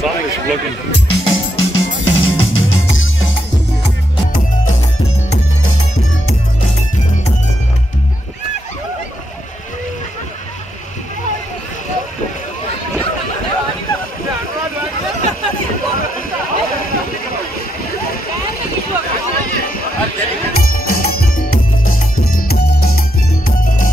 sun is blocking. Look.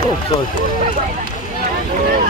oh, so cool.